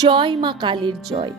জয় মা কালীর জয়।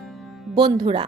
বন্ধুরা,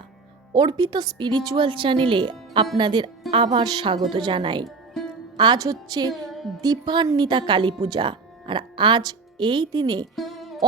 অর্পিত স্পিরিচুয়াল চ্যানেলে আপনাদের আবার স্বাগত জানাই। আজ হচ্ছে দীপান্বিতা কালী পূজা, আর আজ এই দিনে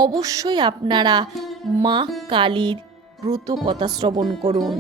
অবশ্যই আপনারা মা কালীর ব্রত কথা শ্রবণ করুন।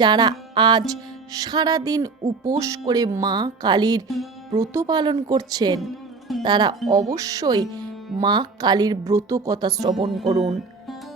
যারা আজ সারাদিন উপোস করে মা কালীর ব্রত পালন করছেন, তারা অবশ্যই মা কালীর ব্রত কথা শ্রবণ করুন।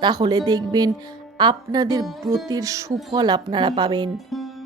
তাহলে দেখবেন আপনাদের ব্রতের সুফল আপনারা পাবেন।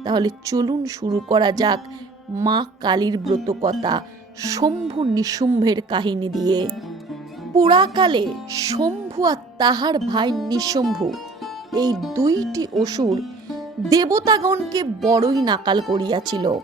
তাহলে চলুন শুরু করা যাক মা কালীর ব্রত কথা শম্ভু নিশুম্ভের কাহিনী দিয়ে। পুরাকালে শম্ভু আর তাহার ভাই নিশম্ভু, এই দুইটি অসুর দেবতাগণকে বড়ই নাকাল করিয়াছিল।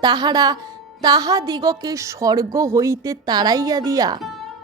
তাহারা তাহাদিগকে স্বর্গ হইতে তাড়াইয়া দিয়া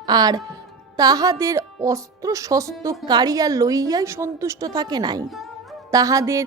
আর তাহাদের অস্ত্র শস্ত্র কাড়িয়া লইয়াই সন্তুষ্ট থাকে নাই। তাহাদের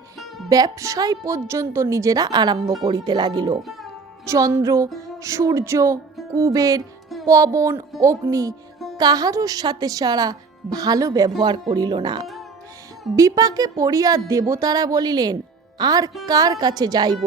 ব্যবসায় পর্যন্ত নিজেরা আরম্ভ করিতে লাগিল। চন্দ্র, সূর্য, কুবের, পবন, অগ্নি কাহারোর সাথে সারা ভালো ব্যবহার করিল না। বিপাকে পড়িয়া দেবতারা বলিলেন, আর কার কাছে যাইব?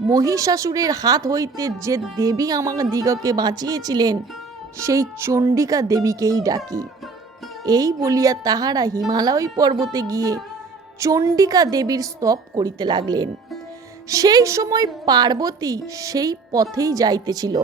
মহিষাসুরের হাত হইতে যে দেবী আমার দিগকে বাঁচিয়েছিলেন সেই চণ্ডিকা দেবীকেই ডাকি। এই বলিয়া তাহারা হিমালয় পর্বতে গিয়ে চণ্ডিকা দেবীর স্তব করিতে লাগলেন। সেই সময় পার্বতী সেই পথেই যাইতেছিল।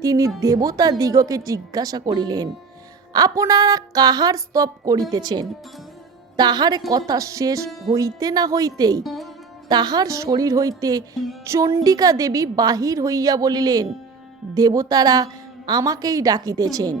তিনি দেবতা দিগকে জিজ্ঞাসা করিলেন, আপনারা কাহার স্তব করিতেছেন? তাহার কথা শেষ হইতে না হইতেই তাহার শরীর হইতে চণ্ডিকা দেবী বাহির হইয়া বলিলেন, দেবতারা আমাকেই ডাকিতেছেন।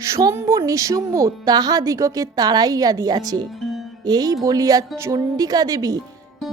শম্ভু নিশুম্ভ তাহাদিগকে তাড়াইয়া দিয়াছে। এই বলিয়া চণ্ডিকা দেবী,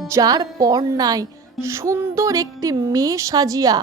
যার পর্ণায় সুন্দর একটি মেয়ে সাজিয়া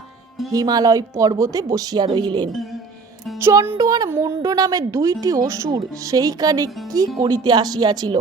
হিমালয় পর্বতে বসিয়া রহিলেন। চণ্ড আর মুন্ড নামে দুইটি অসুর সেইখানে কি করিতে আসিয়াছিল?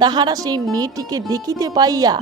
তাহারা সেই মেয়েটিকে দেখিতে পাইয়া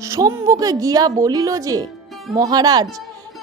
শম্ভুকে গিয়া বলিল যে, মহারাজ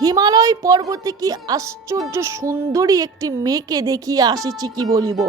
হিমালয় পর্বতে কি আশ্চর্য সুন্দরী একটি মেয়েকে দেখিয়া আসিছি কি বলিব?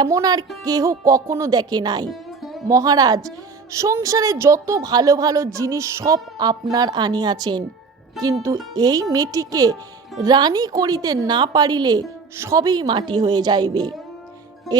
এমন আর কেহ কখনো দেখে নাই। মহারাজ, সংসারে যত ভালো ভালো জিনিস সব আপনার আনিয়াছেন। কিন্তু এই মেয়েটিকে রানী করিতে না পারিলে সবই মাটি হয়ে যাইবে।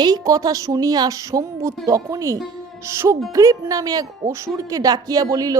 এই কথা শুনিয়া শম্ভু তখনই সুগ্রীব নামে এক অসুরকে ডাকিয়া বলিল,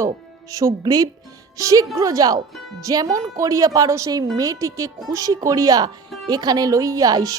সুগ্রীব শীঘ্র যাও। যেমন করিয়া পারো সেই মেয়েটিকে খুশি করিয়া এখানে লইয়া আইস।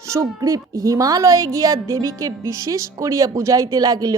সুগ্রীব হিমালয়ে গিয়া দেবীকে বিশেষ করিয়া বুঝাইতে লাগিল,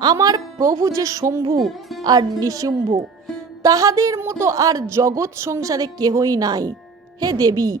আমার প্রভু যে শম্ভু আর নিশুম্ভু, তাহাদের মতো আর জগৎ সংসারে কেহই নাই। হে দেবী,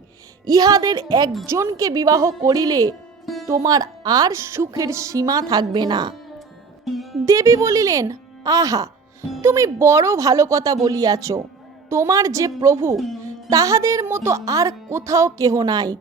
ইহাদের একজনকে বিবাহ করিলে তোমার আর সুখের সীমা থাকবে না। দেবী বলিলেন, আহা তুমি বড় ভালো কথা বলিয়াছ। তোমার যে প্রভু, তাহাদের মতো আর কোথাও কেহ নাই।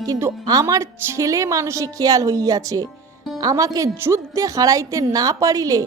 কিন্তু আমার ছেলে মানুষই খেয়াল হইয়াছে, আমাকে যুদ্ধে হারাইতে না পারিলে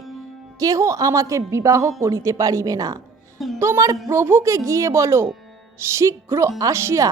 কেহ আমাকে বিবাহ করিতে পারিবে না। তোমার প্রভুকে গিয়ে বলো, শীঘ্র আসিয়া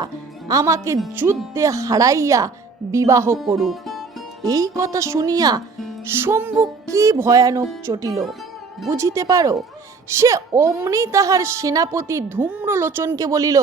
আমাকে যুদ্ধে হারাইয়া বিবাহ করুক। এই কথা শুনিয়া শম্ভু কি ভয়ানক চটিল। বুঝিতে পারো, সে অমনি তাহার সেনাপতি ধূম্রলোচনকে বলিল,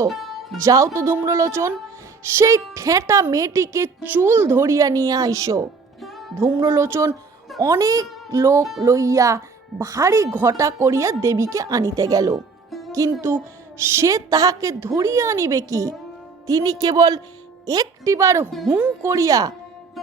যাও তো ধূম্রলোচন, সেই ঠেঁটা মেয়েটিকে চুল ধরিয়া নিয়ে আইসো। ধূম্রলোচন অনেক লোক লইয়া ভারী ঘটা করিয়া দেবীকে আনিতে গেল। কিন্তু সে তাহাকে ধরিয়া আনিবে কি? তিনি কেবল একটিবার হুঁ করিয়া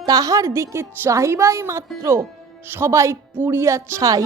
তাহার দিকে চাহিবাই মাত্র সবাই পুড়িয়া ছাই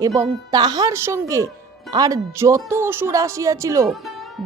এবং তাহার সঙ্গে আর যত অসুর আসিয়াছিল,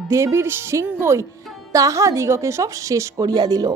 দেবীর সিংহই তাহাদিগকে সব শেষ করিয়া দিল।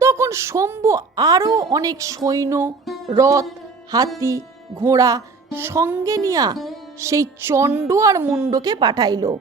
তখন শম্ভু আরও অনেক সৈন্য, রথ, হাতি, ঘোড়া সঙ্গে নিয়া সেই চণ্ড আর মুন্ডকে পাঠাইল।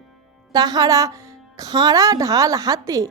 তাহারা খাঁড়া ঢাল হাতে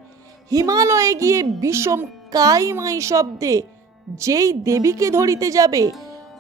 হিমালয়ে গিয়ে বিষম কাইমাই শব্দে যেই দেবীকে ধরিতে যাবে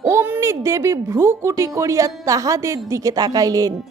অমনি দেবী ভ্রুকুটি করিয়া তাহাদের দিকে তাকাইলেন।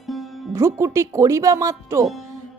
ভ্রুকুটি করিবা মাত্র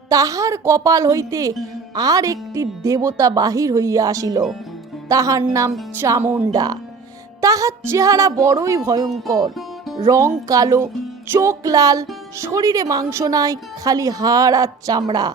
তাহার কপাল হইতে আর একটি দেবতা বাহির হইয়া আসিল। তাহার নাম চামুণ্ডা। তাহার চেহারা বড়ই ভয়ঙ্কর। রং কালো, চোখ লাল, শরীরে মাংস নাই, খালি হাড় আর চামড়া।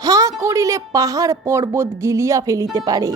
হাঁ করিলে পাহাড় পর্বত গিলিয়া ফেলিতে পারে।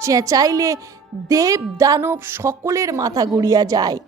চেঁচাইলে দেব দানব সকলের মাথা গড়িয়া যায়।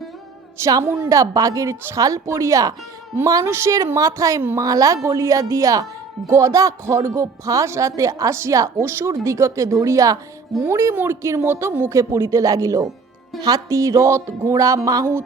চামুন্ডা বাঘের ছাল পড়িয়া মানুষের মাথায় মালা গলিয়া দিয়া গদা খড়গ ফাঁস হাতে আসিয়া অসুর দিগকে ধরিয়া মুড়ি মুড়কির মতো মুখে পড়িতে লাগিল। হাতি, রথ, ঘোড়া, মাহুত,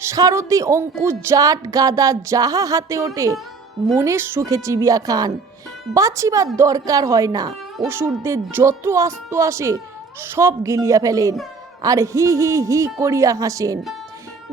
সারথি অঙ্কুশ জাট, গাদা যাহা হাতে ওঠে, মনের সুখে চিবিয়া খান। বাঁচিবার দরকার হয় না। অসুরদের যত আস্ত আসে সব গিলিয়া ফেলেন আর হি হি হি করিয়া হাসেন।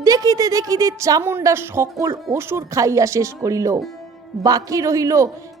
দেখিতে দেখিতে চামুন্ডা সকল অসুর খাইয়া শেষ করিল। বাকি রহিল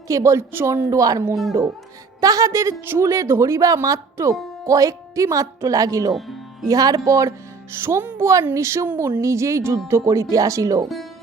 কেবল চণ্ড আর মুন্ড তাহাদের চুলে ধরিবা মাত্র কয়েকটি মাত্র লাগিল। ইহার পর শম্ভু আর নিশম্ভু নিজেই যুদ্ধ করিতে আসিল।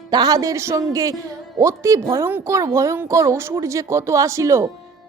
তাহাদের সঙ্গে অতি ভয়ঙ্কর ভয়ঙ্কর অসুর যে কত আসিল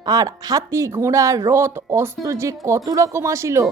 আর হাতি ঘোড়া রথ অস্ত্র যে কত রকম আসিল,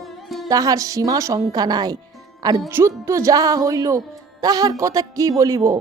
তাহার সীমা সংখ্যা নাই। আর যুদ্ধ যাহা হইল, তাহার কথা কি বলিব?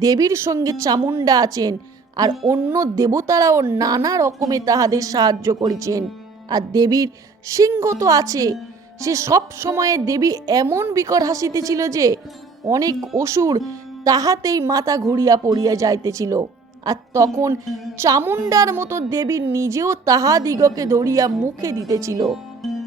দেবীর সঙ্গে চামুন্ডা আছেন, আর অন্য দেবতারাও নানা রকমে তাহাদের সাহায্য করিছেন। আর দেবীর সিংহ তো আছে, সে সব সময়ে দেবী এমন বিকট হাসিতেছিল যে, অনেক অসুর তাহাতেই মাথা ঘুরিয়া পড়িয়া যাইতেছিল। আর তখন চামুন্ডার মতো দেবী নিজেও তাহাদিগকে ধরিয়া মুখে দিতেছিল।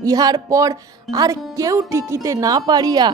ইহার পর আর কেউ টিকিতে না পারিয়া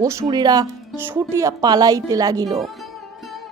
অসুরেরা ছুটিয়া পালাইতে লাগিল।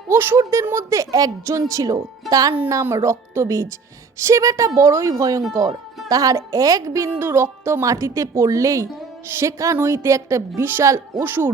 অসুরদের মধ্যে একজন ছিল, তার নাম রক্তবীজ। সে বেটা বড়ই ভয়ঙ্কর। তাহার এক বিন্দু রক্ত মাটিতে পড়লেই সেখান হইতে একটা বিশাল অসুর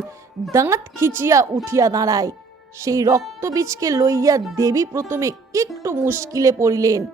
দাঁত খিচিয়া উঠিয়া দাঁড়ায়। সেই রক্তবীজকে লইয়া দেবী প্রথমে একটু মুশকিলে পড়িলেন।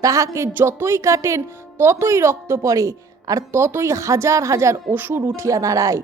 তাহাকে যতই কাটেন, ততই রক্ত পড়ে আর ততই হাজার হাজার অসুর উঠিয়া দাঁড়ায়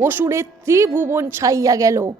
অসুরের ত্রিভুবন ছাইয়া গেল।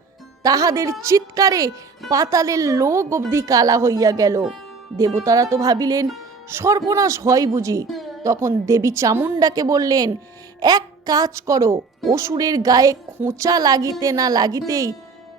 তাহাদের চিৎকারে পাতালের লোক অবধি কালা হইয়া গেল। দেবতারা তো ভাবিলেন, সর্বনাশ হয় বুঝি। তখন দেবী চামুন্ডাকে বললেন, এক কাজ করো, অসুরের গায়ে খোঁচা লাগিতে না লাগিতেই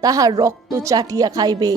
তাহার রক্ত চাটিয়া খাইবে।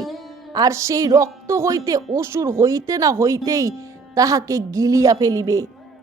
আর সেই রক্ত হইতে, অসুর হইতে না হইতেই তাহাকে গিলিয়া ফেলিবে।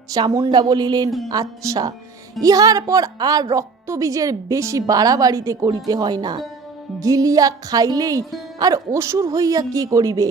চামুন্ডা বলিলেন আচ্ছা ইহার পর আর রক্তবীজের বেশি বাড়াবাড়িতে করিতে হয় না। গিলিয়া খাইলেই আর অসুর হইয়া কি করিবে?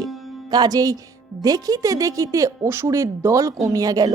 কাজেই দেখিতে দেখিতে অসুরের দল কমিয়া গেল।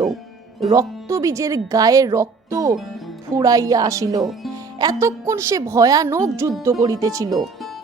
রক্তবীজের গায়ের রক্ত ফুরাইয়া আসিল। এতক্ষণ সে ভয়ানক যুদ্ধ করিতেছিল।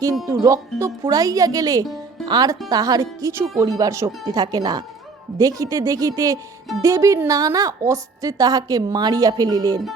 কিন্তু রক্ত ফুরাইয়া গেলে আর তাহার কিছু করিবার শক্তি থাকে না। দেখিতে দেখিতে দেবীর নানা অস্ত্রে তাহাকে মারিয়া ফেলিলেন।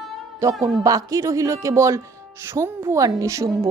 তখন বাকি রহিল কেবল শম্ভু আর নিশুম্ভ।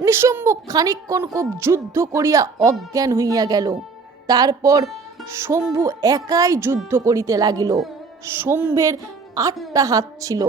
নিশুম্ভ খানিকক্ষণ খুব যুদ্ধ করিয়া অজ্ঞান হইয়া গেল। তারপর শম্ভু একাই যুদ্ধ করিতে লাগিল। শম্ভের আটটা হাত ছিল,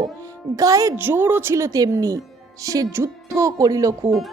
গায়ে জোরও ছিল তেমনি। সে যুদ্ধ করিল খুব।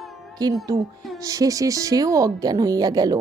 কিন্তু শেষে সেও অজ্ঞান হইয়া গেল।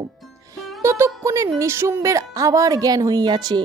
ততক্ষণে নিশুম্বের আবার জ্ঞান হইয়াছে।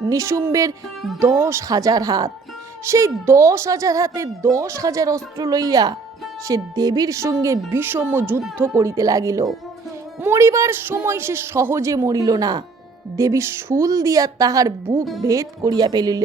নিশুম্বের দশ হাজার হাত। সেই দশ হাজার হাতে দশ হাজার অস্ত্র লইয়া সে দেবীর সঙ্গে বিষম যুদ্ধ করিতে লাগিল। মরিবার সময় সে সহজে মরিল না। দেবী শুল দিয়া তাহার বুক ভেদ করিয়া ফেলিল।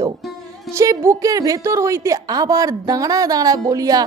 সে বুকের ভেতর হইতে আবার দাঁড়া দাঁড়া বলিয়া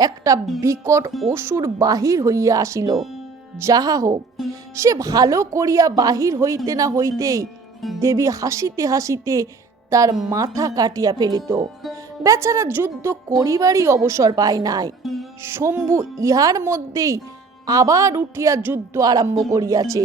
একটা বিকট অসুর বাহির হইয়া আসিল। যাহা হোক, সে ভালো করিয়া বাহির হইতে না হইতেই দেবী হাসিতে হাসিতে তার মাথা কাটিয়া ফেলিত। বেচারা যুদ্ধ করিবারই অবসর পায় নাই। শম্ভু ইহার মধ্যেই আবার উঠিয়া যুদ্ধ আরম্ভ করিয়াছে।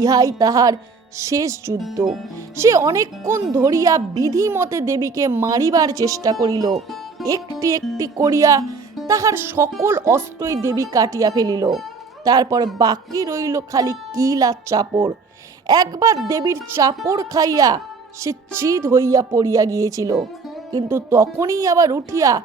ইহাই তাহার শেষ যুদ্ধ। সে অনেকক্ষণ ধরিয়া বিধিমতে দেবীকে মারিবার চেষ্টা করিল। একটি একটি করিয়া তাহার সকল অস্ত্রই দেবী কাটিয়া ফেলিল। তারপর বাকি রইল খালি কিল আর চাপড়। একবার দেবীর চাপড় খাইয়া সে চিত হইয়া পড়িয়া গিয়েছিল। কিন্তু তখনই আবার উঠিয়া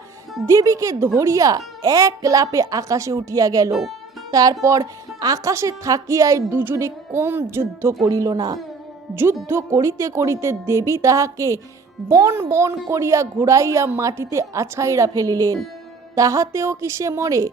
দেবীকে ধরিয়া এক লাপে আকাশে উঠিয়া গেল। তারপর আকাশে থাকিয়াই দুজনে কম যুদ্ধ করিল না। যুদ্ধ করিতে করিতে দেবী তাহাকে বন বন করিয়া ঘুরাইয়া মাটিতে আছাইরা ফেলিলেন। তাহাতেও কি সে মরে?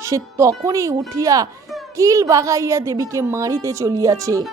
সে তখনই উঠিয়া কিল বাগাইয়া দেবীকে মারিতে চলিয়াছে।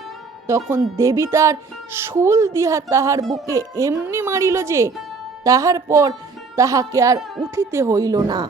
তখন দেবী তার শুল দিহা তাহার বুকে এমনি মারিল যে, তাহার পর তাহাকে আর উঠিতে হইল না।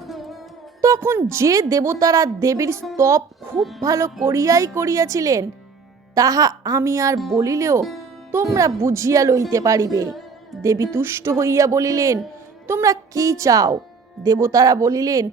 তখন যে দেবতারা দেবীর স্তব খুব ভালো করিয়াই করিয়াছিলেন, তাহা আমি আর বলিলেও তোমরা বুঝিয়া লইতে পারিবে। দেবী তুষ্ট হইয়া বলিলেন, তোমরা কি চাও? দেবতারা বলিলেন,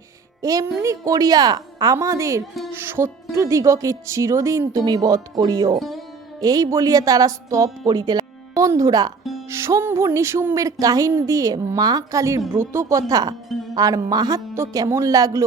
এমনি করিয়া আমাদের শত্রুদিগকে চিরদিন তুমি বধ করিও। এই বলিয়া তারা স্তব করিতে বন্ধুরা, শম্ভু নিশুম্বের কাহিনী দিয়ে মা কালীর ব্রত কথা আর মাহাত্ম কেমন লাগল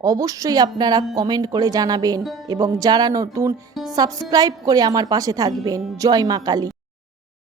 অবশ্যই আপনারা কমেন্ট করে জানাবেন এবং যারা নতুন, সাবস্ক্রাইব করে আমার পাশে থাকবেন। জয় মা কালী।